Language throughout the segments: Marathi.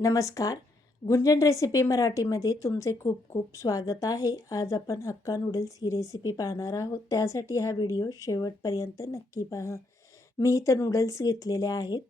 नमस्कार. गुंजन रेसिपी मराठीमध्ये तुमचे खूप खूप स्वागत आहे. आज आपण हक्का नूडल्स ही रेसिपी पाहणार आहोत. त्यासाठी हा व्हिडिओ शेवटपर्यंत नक्की पहा. मी इथं नूडल्स घेतलेले आहेत.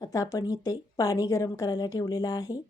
आता आपण इथे पाणी गरम करायला ठेवलेलं आहे.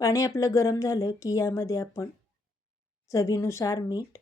पाणी आपलं गरम झालं की यामध्ये आपण चवीनुसार मीठ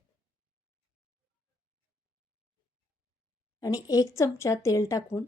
आणि एक चमचा तेल टाकून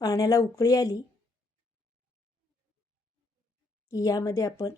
पाण्याला उकळी आली की यामध्ये आपण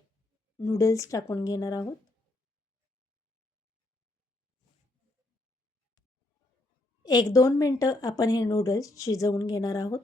नूडल्स टाकून घेणार आहोत. एक दोन मिनटं आपण हे नूडल्स शिजवून घेणार आहोत.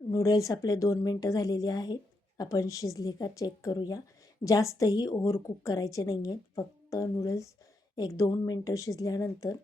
नूडल्स आपले दोन मिनटं झालेली आहेत. आपण शिजले का चेक करूया. जास्तही ओव्हर कुक करायचे नाही आहेत फक्त नूडल्स एक दोन मिनटं शिजल्यानंतर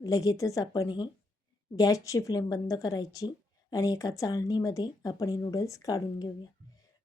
लगेचच आपण हे गॅसची फ्लेम बंद करायची आणि एका चाळणीमध्ये आपण हे नूडल्स काढून घेऊया.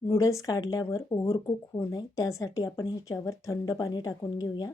नूडल्स काढल्यावर ओव्हर कुक होऊ नये. त्यासाठी आपण ह्याच्यावर थंड पाणी टाकून घेऊया.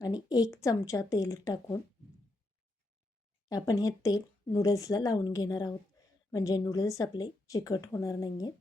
आणि एक चमचा तेल टाकून आपण हे तेल नूडल्सला लावून घेणार आहोत. म्हणजे नूडल्स आपले चिकट होणार नाही आहेत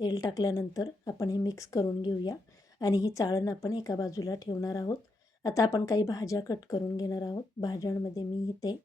तेल टाकल्यानंतर आपण हे मिक्स करून घेऊया. आणि ही चाळण आपण एका बाजूला ठेवणार आहोत. आता आपण काही भाज्या कट करून घेणार आहोत. भाज्यांमध्ये मी इथे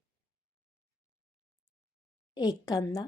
एक कांदा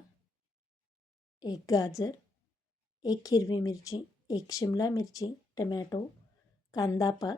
एक गाजर एक हिरवी मिरची एक शिमला मिरची टमॅटो कांदा पात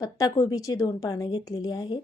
पत्ताकोबीची दोन पानं घेतलेली आहेत.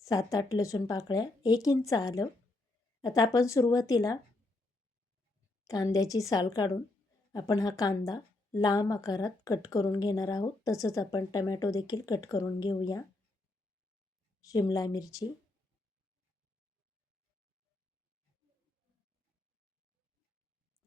सात आठ लसूण पाकळ्या एक इंच आलं. आता आपण सुरुवातीला कांद्याची साल काढून आपण हा कांदा लांब आकारात कट करून घेणार आहोत. तसंच आपण टमॅटो देखील कट करून घेऊया. शिमला मिरची.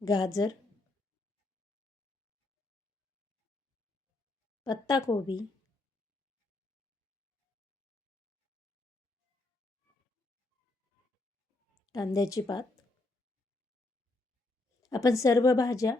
गाजर. पत्ताकोबी कांद्याची पात. आपण सर्व भाज्या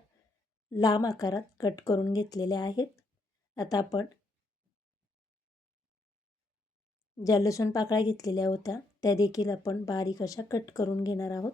लांब आकारात कट करून घेतलेल्या आहेत. आता आपण ज्या लसूण पाकळ्या घेतलेल्या होत्या त्या देखील आपण बारीक अशा कट करून घेणार आहोत.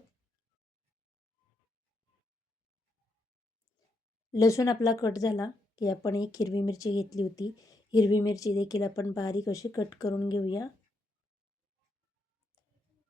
लसूण आपला कट झाला. की आपण एक हिरवी मिरची घेतली होती. हिरवी मिरची देखील आपण बारीक अशी कट करून घेऊया.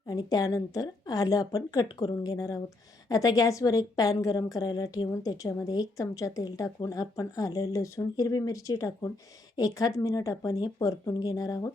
आणि त्यानंतर आलं आपण कट करून घेणार आहोत. आता गॅसवर एक पॅन गरम करायला ठेवून त्याच्यामध्ये एक चमचा तेल टाकून आपण आलं लसूण हिरवी मिरची टाकून एखाद मिनिट आपण हे परतून घेणार आहोत.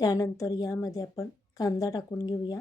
त्यानंतर यामध्ये आपण कांदा टाकून घेऊया.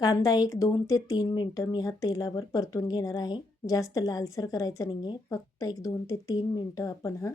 कांदा एक दोन ते तीन मिनटं मी हा तेलावर परतून घेणार आहे. जास्त लालसर करायचं नाही आहे फक्त एक दोन ते तीन मिनटं आपण हा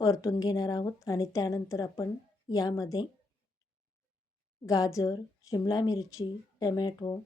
परतून घेणार आहोत आणि त्यानंतर आपण यामध्ये गाजर शिमला मिरची टमॅटो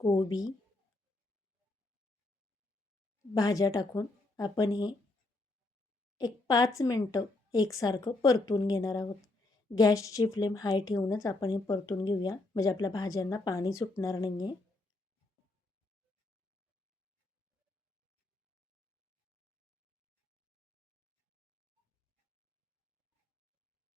कोबी भाज्या टाकून आपण हे एक पाच मिनटं एकसारखं परतून घेणार आहोत. गॅसची फ्लेम हाय ठेवूनच आपण हे परतून घेऊया. म्हणजे आपल्या भाज्यांना पाणी सुटणार नाही आहे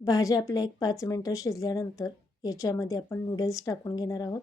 भाज्या आपल्या एक पाच मिनटं शिजल्यानंतर याच्यामध्ये आपण नूडल्स टाकून घेणार आहोत.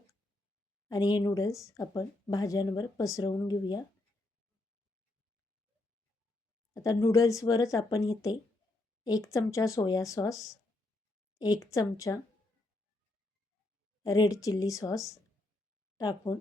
आणि हे नूडल्स आपण भाज्यांवर पसरवून घेऊया. आता नूडल्सवरच आपण इथे एक चमचा सोया सॉस एक चमचा रेड चिल्ली सॉस टाकून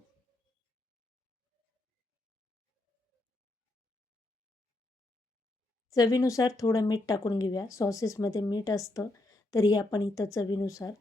चवीनुसार थोडं मीठ टाकून घेऊया. सॉसेसमध्ये मीठ असतं तरी आपण इथं चवीनुसार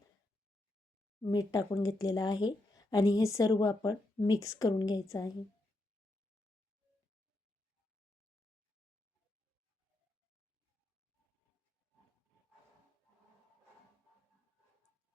मीठ टाकून घेतलेलं आहे. आणि हे सर्व आपण मिक्स करून घ्यायचं आहे.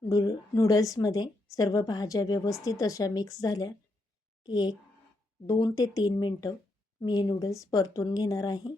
नू नूडल्समध्ये सर्व भाज्या व्यवस्थित अशा मिक्स झाल्या की एक दोन ते तीन मिनटं मी हे नूडल्स परतून घेणार आहे.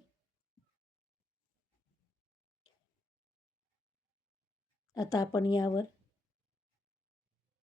आता आपण यावर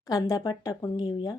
कांदापात टाकून घेऊया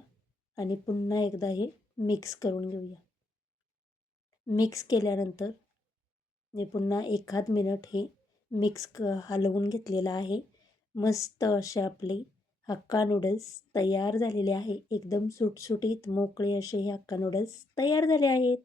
आणि पुन्हा एकदा हे मिक्स करून घेऊया. मिक्स केल्यानंतर मी पुन्हा एखाद मिनट हे मिक्स क हलवून घेतलेलं आहे. मस्त असे आपले हक्का नूडल्स तयार झालेले आहे. एकदम सुटसुटीत मोकळे असे हे हक्का नूडल्स तयार झाले आहेत.